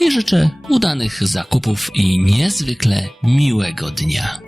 i życzę udanych zakupów i niezwykle miłego dnia.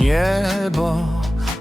Niebo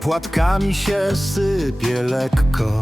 płatkami się sypie lekko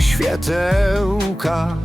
Świetełka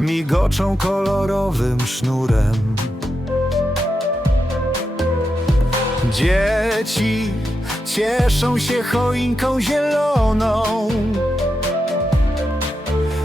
migoczą kolorowym sznurem Dzieci cieszą się choinką zieloną.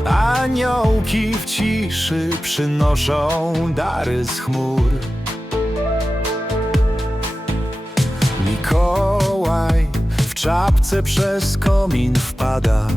Aniołki w ciszy przynoszą dary z chmur. Mikołaj w czapce przez komin wpada.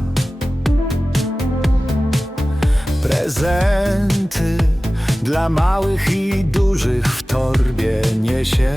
Prezenty dla małych i dużych w torbie niesie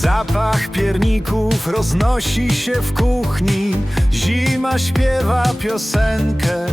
Zapach pierników roznosi się w kuchni. Zima śpiewa piosenkę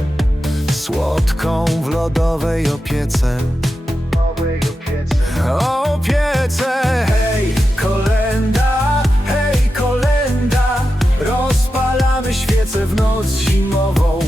Słodką w lodowej opiece. Opiece, hej, kolenda, hej, kolenda! Rozpalamy świece w noc zimową.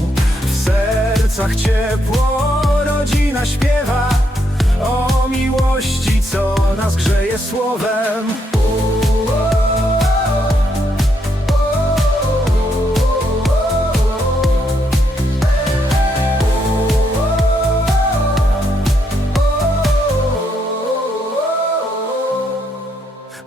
W sercach ciepło, rodzina śpiewa. O miłości, co nas grzeje słowem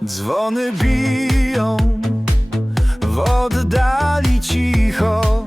Dzwony biją w oddali cicho.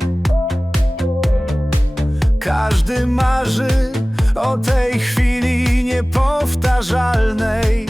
Każdy marzy o tej chwili niepowtarzalnej.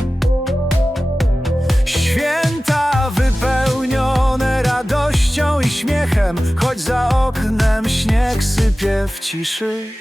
Święta wypełnione radością i śmiechem Choć za oknem śnieg sypie w ciszy.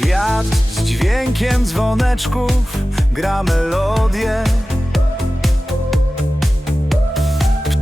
Wiatr z dźwiękiem dzwoneczków gra melodię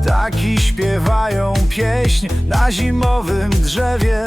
Ptaki śpiewają pieśń na zimowym drzewie.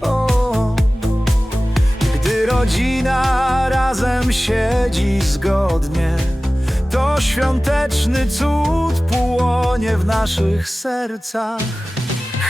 O, Gdy rodzina razem siedzi zgodnie To świąteczny cud płonie w naszych sercach.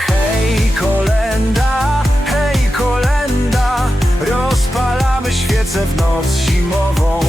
Hej kolenda, hej kolenda Rozpalamy świece w noc zimową.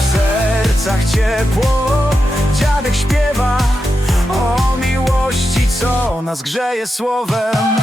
W sercach ciepło, nas grzeje słowem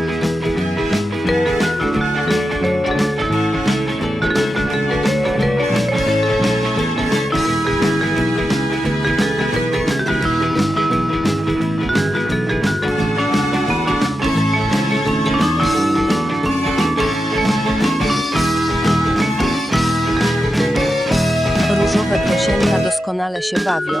doskonale się bawią,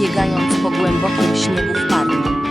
biegając po głębokim śniegu w parku.